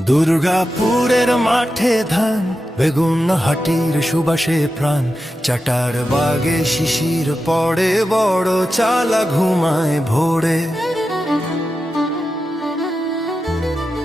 দুর্গাপুরের মাঠে ধান, বেগুন হাটির সুবাসে প্রাণ। চাটার বাগে শিশির পড়ে, বড় চালা ঘুমায় ভোরে।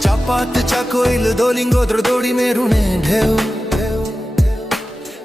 চাপাত চাকইল দলিঙ্গ দড়ি মেরুনে ঢেউ।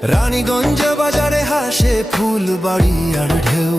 রানীগঞ্জ বাজারে হাসে ফুল বাড়ি আর ঢেউ।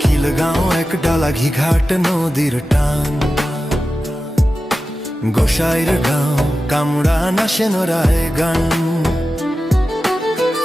খিলগাঁও এক ডালা ঘিঘাট নদীর টান। গোসাইর গাঁও কামড়া না সেনরায় গান।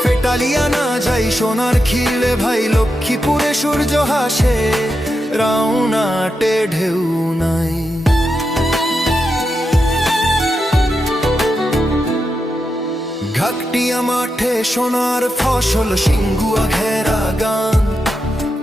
ফেটালিয়া না যাই সোনার খিলে ভাই, লক্ষ্মীপুরে সূর্য হাসে, রাউনাটে ঢেউ নাই। ঘাকটিয়া মাঠে সোনার ফসল, সিঙ্গুয়া ঘেরা গান।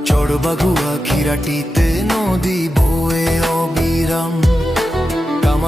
চড়বাগুয়া খিরাটিতে নদী বয়ে অবিরাম।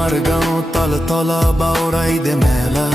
কামার গাঁও তালতলা বাওরাই দে মেলা।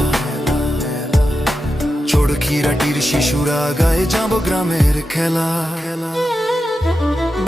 ছোড় খিরাটির শিশুরা গায়ে যাব গ্রামের খেলা। খেলা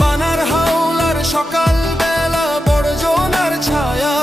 বানার হাওলার সকাল বেলা বড় জোনার ছায়া।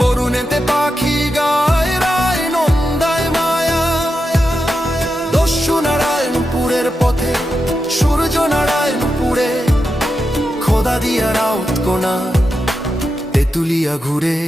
বরুণেতে পাখি গায় রায় মায়া। পথে সূর্য নারায়ণপুরে খোদা দিয়া রাউত কোনা তেতুলিয়া ঘুরে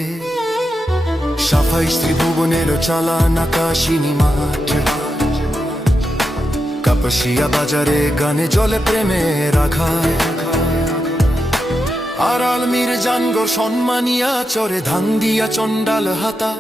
সাফাই স্ত্রী ভুবনের চালান আকাশিনী মাঠ। কাপাসিয়া বাজারে গানে জলে প্রেমে রাখায় আর আলমির জানগো সম্মানিয়া চরে ধান দিয়া চণ্ডাল হাতা।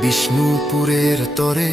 বিষ্ণুপুরের তরে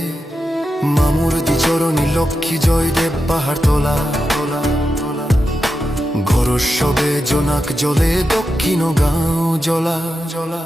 মামুর দি চরণী লক্ষ্মী জয়দেব পাহাড় তোলা তোলা। তোলা ঘরসবে জোনাক জলে দক্ষিণ গাঁও জলা জলা।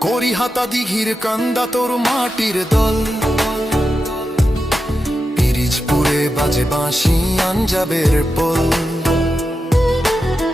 করি হাতা দিঘির কান্দা তোর মাটির দল। পিরিজপুরে বাজে বাঁশি, আঞ্জাবের পল।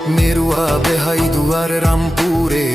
মেরুয়া বেহাই দুয়ার রামপুরে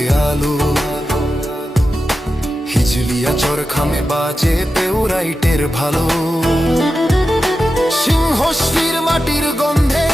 আলো হিজলিয়া চরখামে বাজে পেউরাইটের ভালো সিংহশ্রীর মাটির গন্ধে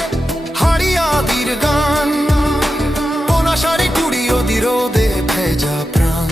হাড়িয়াদির গান কোনাশারি কুড়ি অদিরোদে ভেজা প্রাণ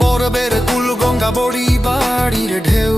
বরবের কুল গঙ্গা বড়ি বাড়ির ঢেউ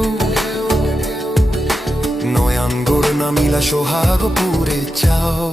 নয়ানগড় নামিলা সোহাগপুরে যাও